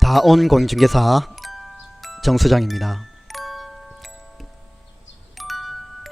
다온 공인중개사 정수장입니다.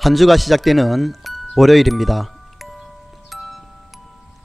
한 주가 시작되는 월요일입니다.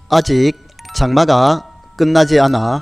아직 장마가 끝나지 않아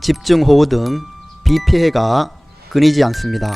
집중호우 등 비 피해가 끊이지 않습니다.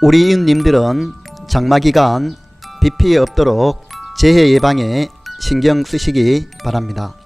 우리 이웃님들은 장마 기간 비 피해 없도록 재해 예방에 신경 쓰시기 바랍니다.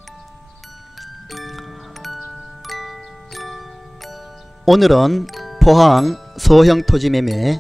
오늘은 포항 소형 토지 매매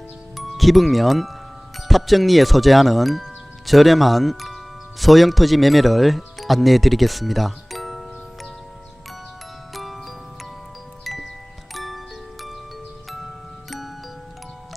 기북면 탑정리에 소재하는 저렴한 소형 토지 매매를 안내해 드리겠습니다.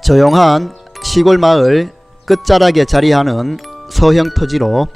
조용한 시골 마을 끝자락에 자리하는 소형 토지로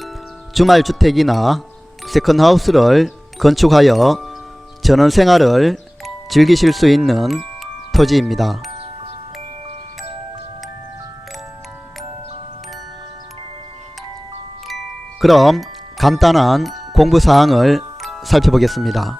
주말 주택이나 세컨하우스를 건축하여 전원 생활을 즐기실 수 있는 토지입니다. 그럼 간단한 공부 사항을 살펴보겠습니다.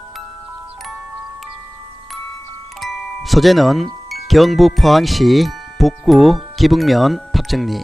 소재는 경북 포항시 북구 기북면 탑정리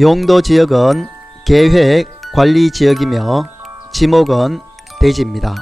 용도 지역은 계획 관리 지역이며 지목은 대지입니다.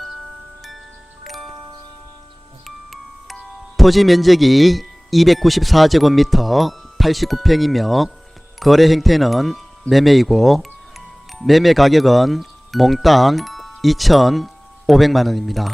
토지 면적이 294제곱미터 89평이며 거래 형태는 매매이고 매매 가격은 몽땅 2,500만 원입니다.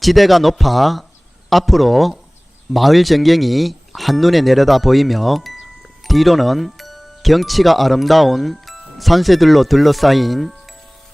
지대가 높아 앞으로 마을 전경이 한눈에 내려다 보이며 뒤로는 경치가 아름다운 산새들로 둘러싸인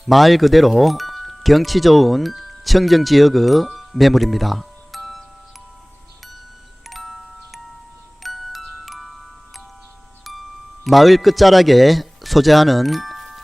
마을 그대로 경치 좋은 청정 지역의 매물입니다. 마을 끝자락에 소재하는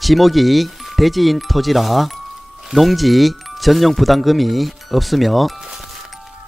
지목이 대지인 토지라 농지 전용 부담금이 없으며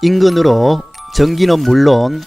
인근으로 전기는 물론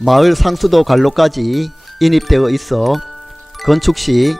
마을 상수도 관로까지 인입되어 있어 건축 시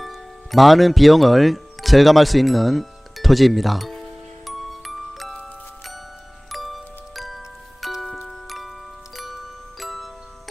많은 비용을 절감할 수 있는 토지입니다.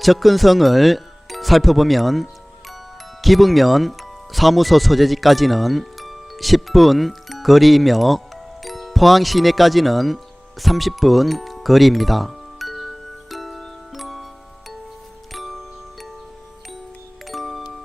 접근성을 살펴보면 기북면 사무소 소재지까지는 10분 거리이며 포항 시내까지는 30분 거리입니다.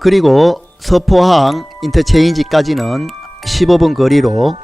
그리고 서포항 인터체인지까지는 15분 거리로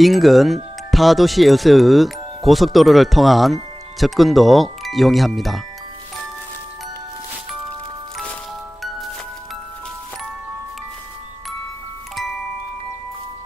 인근 타 도시에서의 고속도로를 통한 접근도 용이합니다.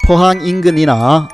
포항 인근이나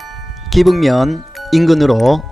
기북면 인근으로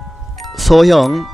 소형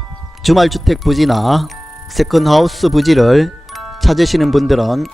주말주택 부지나 세컨하우스 부지를 찾으시는 분들은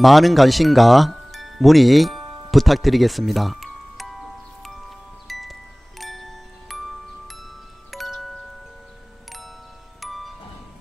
많은 관심과 문의 부탁드리겠습니다.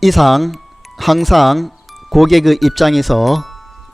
이상 항상 고객의 입장에서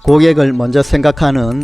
고객을 먼저 생각하는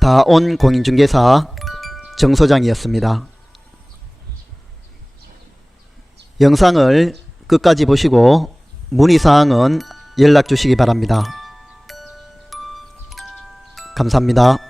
다온 공인중개사 정 소장이었습니다. 영상을 끝까지 보시고 문의사항은 연락 주시기 바랍니다. 감사합니다.